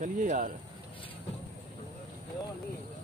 चलिए यार। बंद नहीं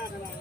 Mm-hmm.